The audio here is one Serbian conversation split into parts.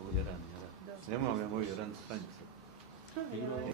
Ovo je ran, je ran. Snimam ja moju ran stanicu.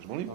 Molim?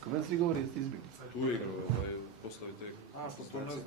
Kod mene svi govori da ste izbjegli. Uvijek ovaj, postavite A, što to ne znam.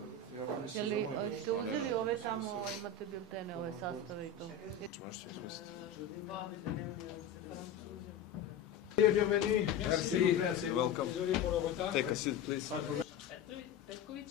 Vam Je li ste uzeli ove tamo, imate biltene, ove sastave i to? Možeš ti izmisliti. Bienvenue. Merci. You're welcome. Take a seat, please. Petković?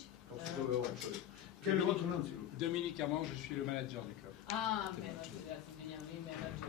Quel est votre nom, s'il vous plaît Dominique Armand, je suis le manager du club. A, menadžer, ja se izvinjam, vi menadžer.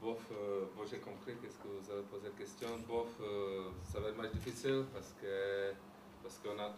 Bof, euh, bon, j'ai compris qu'est-ce que vous avez posé la question. Bof, euh, ça va être match difficile parce que parce qu'on a,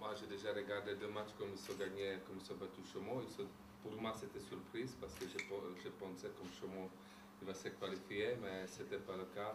moi j'ai déjà regardé deux matchs comme ils ont gagné, comme ils ont battu Chaumont. Ils sont- pour moi c'était surprise parce que je, je pensais comme Chaumont il va se qualifier, mais c'était pas le cas.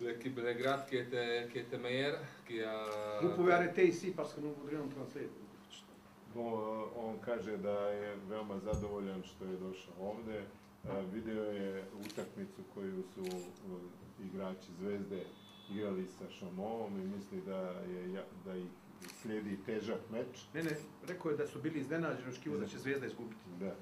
L'équipe de Belgrade qui était, qui était meilleure, qui a... Vous pouvez arrêter ici parce que nous voudrions uh, on kaže da je veoma zadovoljan što je došao ovde. Uh, Video je utakmicu koju su uh, igrači Zvezde igrali sa Šamovom i misli da, je, da ih slijedi težak meč. Ne, ne, rekao je da su bili iznenađeni, očekivao da će Zvezda izgubiti. Da.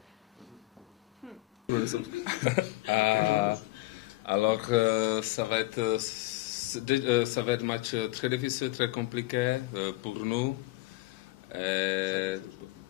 Ah, alors, euh, ça va être, euh, ça va être un match très difficile, très compliqué euh, pour nous. Et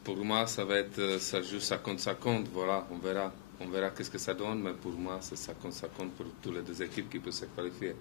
pour moi, ça va être, euh, ça joue 50-50, voilà, on verra. On verra qu'est-ce que ça donne, mais pour moi, c'est 50-50 pour toutes les deux équipes qui peuvent se qualifier.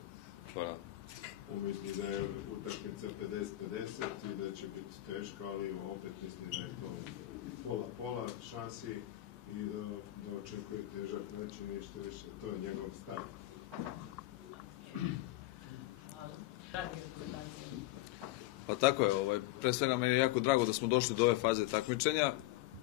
Voilà. On misli da je utakmica 50-50 i da će biti teška, ali opet misli da je to pola-pola šansi i da, da očekuje težak meč i ništa više. To je njegov stav. Pa tako je, ovaj, pre svega meni je jako drago da smo došli do ove faze takmičenja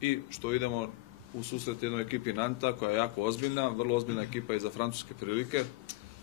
i što idemo u susret jednoj ekipi Nanta koja je jako ozbiljna, vrlo ozbiljna ekipa i za francuske prilike.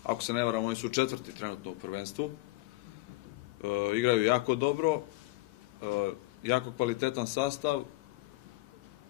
Ako se ne varam, oni su četvrti trenutno u prvenstvu. E, igraju jako dobro, e, jako kvalitetan sastav.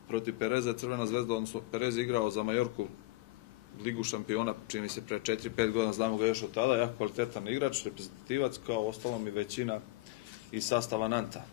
Protiv Pereza je Crvena zvezda, odnosno Perez je igrao za Majorku Ligu šampiona, čini se pre 4-5 godina, znamo ga još od tada, jako kvalitetan igrač, reprezentativac, kao ostalom i većina iz sastava Nanta.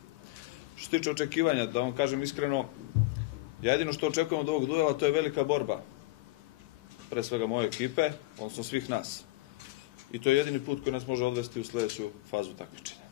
Što se tiče očekivanja, da vam kažem iskreno, ja jedino što očekujem od ovog duela, to je velika borba. Pre svega moje ekipe, odnosno svih nas. I to je jedini put koji nas može odvesti u sledeću fazu takmičenja.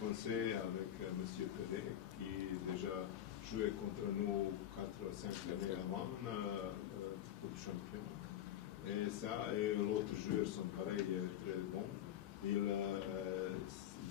pensé avec euh, Monsieur Pelé, qui déjà jouait contre nous 4 ou 5 années avant euh, euh, Coupe champion. Et ça, et l'autre joueur sont pareils, euh, très bons. Il euh,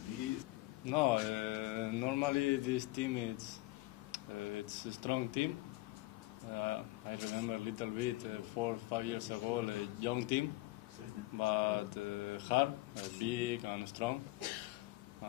dit No, uh, normally this team it's uh, it's a strong team. Uh, I remember a little bit four five years ago a young team, but hard, big and strong,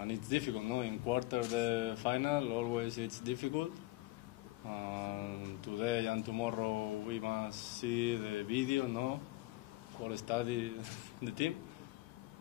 and it's difficult. No, in quarter the final always it's difficult. Today and tomorrow we must see the video, no, for study the team,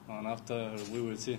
and after we will see.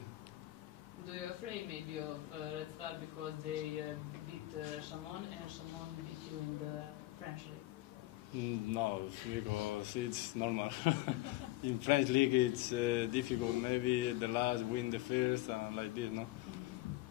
Do you afraid maybe of uh, Red Star because they uh, beat uh, Chamon and Chamon beat you in the French league? Mm, No, because it's normal. In French league, it's uh, difficult. Maybe the last win the first, and like this, no.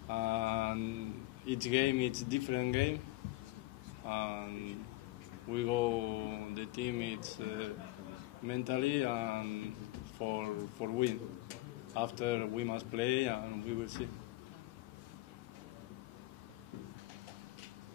And each game it's different game, and we go the team it's uh, mentally and for for win. After we must play, and we will see.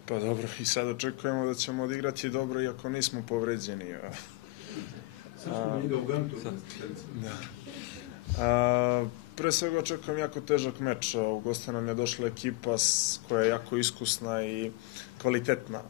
Pa dobro, i sad očekujemo da ćemo odigrati dobro iako nismo povređeni. a. Ide u Gantu. A, pre svega očekujem jako težak meč. U goste nam je došla ekipa koja je jako iskusna i kvalitetna.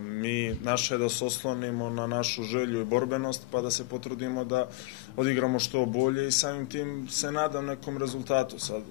Mi, naše je da se oslonimo na našu želju i borbenost, pa da se potrudimo da odigramo što bolje i samim tim se nadam nekom rezultatu. Sad,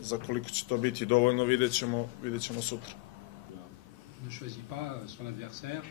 za koliko će to biti dovoljno, vidjet ćemo, vidjet ćemo sutra. ne choisit pas son adversaire.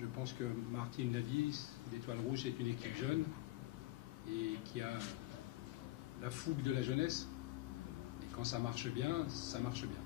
Je pense que Martin l'a dit, l'Étoile Rouge est une équipe jeune et qui a la fougue de la jeunesse. Et quand ça marche bien, ça marche bien.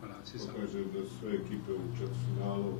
Voilà, c'est ça. Da sve ekipe u četvrtfinalu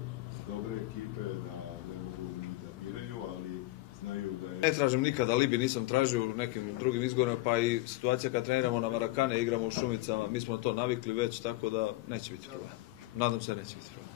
dobre ekipe, da ne mogu ni da biraju, ali znaju da je... Ne tražim nikada alibi, nisam tražio u nekim drugim izgovorima, pa i situacija kad treniramo na Marakane, igramo u Šumicama, mi smo na to navikli već, tako da neće biti problema. Nadam se da neće biti problema.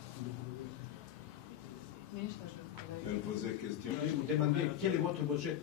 Ništa što. Elle posait question. Je vous demandais quel est votre budget,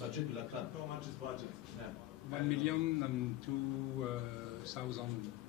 budget de la club. How much is budget? Yeah. 1 million and two, uh,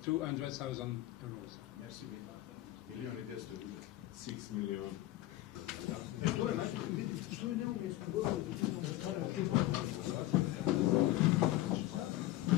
200,000 euros. Merci. 6 milyon.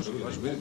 Je vais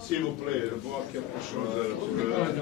S'il vous plaît, voir quelque chose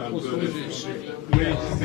un peu.